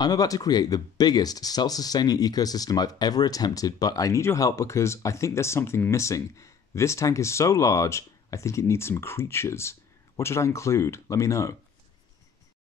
I'm about to create the biggest self sustaining ecosystem I've ever attempted, but I need your help because I think there's something missing. This tank is so large, I think it needs some creatures. What should I include? Let me know.